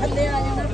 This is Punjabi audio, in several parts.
ਥੱਲੇ ਆ ਜਾਣਾ।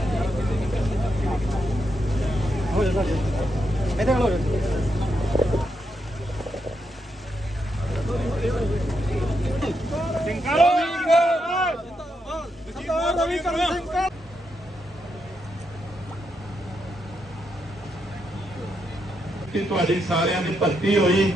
ਕਿ ਤੁਹਾਡੀ ਸਾਰਿਆਂ ਦੀ ਭਰਤੀ ਹੋਈ।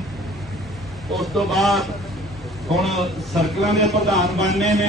ਉਸ ਤੋਂ ਬਾਅਦ ਹੁਣ ਸਰਕਲਾਂ ਦੇ ਪ੍ਰਧਾਨ ਬਣਨੇ ਨੇ,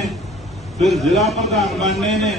ਫਿਰ ਜ਼ਿਲ੍ਹਾ ਪ੍ਰਧਾਨ ਬਣਨੇ ਨੇ,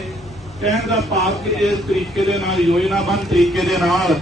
ਕਹਿਣ ਦਾ ਭਾਵ ਕਿ ਇਸ ਤਰੀਕੇ ਦੇ ਨਾਲ ਯੋਜਨਾਬੰਦ ਤਰੀਕੇ ਦੇ ਨਾਲ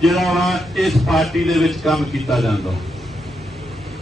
ਜਿਹੜਾ ਵਾ ਇਸ ਪਾਰਟੀ ਦੇ ਵਿੱਚ ਕੰਮ ਕੀਤਾ ਜਾਂਦਾ।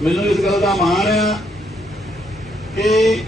ਮੈਨੂੰ ਇਸ ਗੱਲ ਦਾ ਮਾਣ ਆ ਕਿ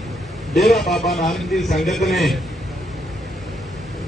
ਡੇਰਾ ਬਾਬਾ ਨਾਨਕ ਦੀ ਸੰਗਤ ਨੇ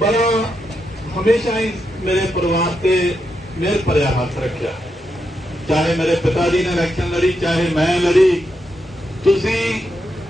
ਬੜਾ ਹਮੇਸ਼ਾ ਹੀ ਮੇਰੇ ਪਰਿਵਾਰ ਤੇ ਮਿਹਰ ਭਰਿਆ ਹੱਥ ਰੱਖਿਆ। ਚਾਹੇ ਮੇਰੇ ਪਿਤਾ ਜੀ ਨੇ ਇਲੈਕਸ਼ਨ ਲੜੀ, ਚਾਹੇ ਮੈਂ ਲੜੀ ਤੁਸੀਂ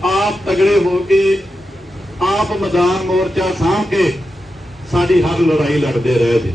ਆਪ ਤਗੜੇ ਹੋ ਕੇ, ਆਪ ਮੈਦਾਨ ਮੋਰਚਾ ਸਾਂਭ ਕੇ ਸਾਡੀ ਹਰ ਲੜਾਈ ਲੜਦੇ ਰਹੇ ਜੀ।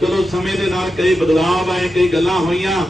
ਚਲੋ ਸਮੇਂ ਦੇ ਨਾਲ ਕਈ ਬਦਲਾਅ ਆਏ, ਕਈ ਗੱਲਾਂ ਹੋਈਆਂ।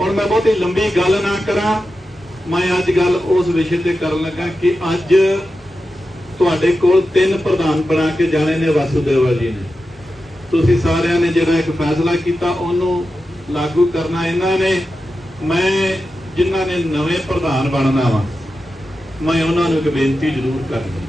ਹੁਣ ਮੈਂ ਬਹੁਤੀ ਲੰਬੀ ਗੱਲ ਨਾ ਕਰਾਂ। ਮੈਂ ਅੱਜ ਗੱਲ ਉਸ ਵਿਸ਼ੇ ਤੇ ਕਰਨ ਲੱਗਾ ਕਿ ਅੱਜ ਤੁਹਾਡੇ ਕੋਲ ਤਿੰਨ ਪ੍ਰਧਾਨ ਬਣਾ ਕੇ ਜਾਣੇ ਨੇ ਵਾਸੂਦੇਵਾ ਜੀ ਨੇ। ਤੁਸੀਂ ਸਾਰਿਆਂ ਨੇ ਜਿਹੜਾ ਇੱਕ ਫੈਸਲਾ ਕੀਤਾ, ਉਹਨੂੰ ਲਾਗੂ ਕਰਨਾ ਇਹਨਾਂ ਨੇ। ਮੈਂ ਜਿਨ੍ਹਾਂ ਨੇ ਨਵੇਂ ਪ੍ਰਧਾਨ ਬਣਨਾ ਵਾ, ਮੈਂ ਉਹਨਾਂ ਨੂੰ ਇੱਕ ਬੇਨਤੀ ਜ਼ਰੂਰ ਕਰਨੀ।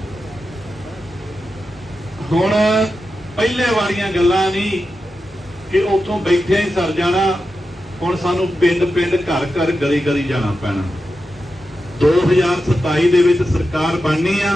ਹੁਣ ਪਹਿਲੇ ਵਾਲੀਆਂ ਗੱਲਾਂ ਨਹੀਂ ਕਿ ਉੱਥੋਂ ਬੈਠੇ ਹੀ ਸਰ ਜਾਣਾ, ਹੁਣ ਸਾਨੂੰ ਪਿੰਡ ਪਿੰਡ ਘਰ ਘਰ ਗਲੀ ਗਲੀ ਜਾਣਾ ਪੈਣਾ 2027 ਦੇ ਵਿੱਚ ਸਰਕਾਰ ਬਣਨੀ ਆ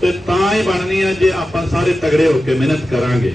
ਤੇ ਤਾਂ ਹੀ ਬਣਨੀ ਆ ਜੇ ਆਪਾਂ ਸਾਰੇ ਤਗੜੇ ਹੋ ਕੇ ਮਿਹਨਤ ਕਰਾਂਗੇ।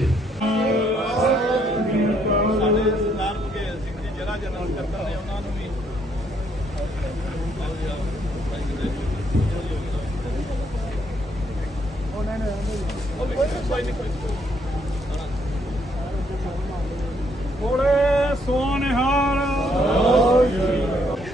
ਬੋਲੇ ਸੋਨਿਹਾਲ।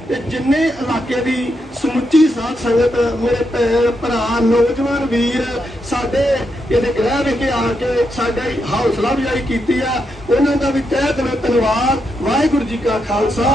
ਤੇ ਜਿੰਨੇ ਇਲਾਕੇ ਦੀ ਸਮੁੱਚੀ ਸਾਧ ਸੰਗਤ, ਮੇਰੇ ਭੈਣ ਭਰਾ, ਨੌਜਵਾਨ ਵੀਰ, ਸਾਡੇ ਇਹਦੇ ਗ੍ਰਹਿ ਵਿਖੇ ਆ ਕੇ ਸਾਡਾ ਹੌਸਲਾ ਅਫਜ਼ਾਈ ਕੀਤੀ ਆ। ਉਹਨਾਂ ਦਾ ਵੀ ਤਹਿ ਦਿਲੋਂ ਧੰਨਵਾਦ। ਵਾਹਿਗੁਰੂ ਜੀ ਕਾ ਖਾਲਸਾ,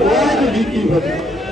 ਵਾਹਿਗੁਰੂ ਜੀ ਕੀ ਫਤਿਹ।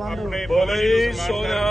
ਆਪਣੇ ਬੋਲੇ ਸੋਨਾ।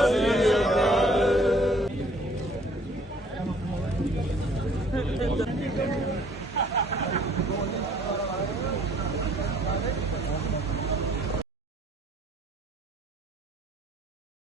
ਸਤਿ ਸ੍ਰੀ ਅਕਾਲ।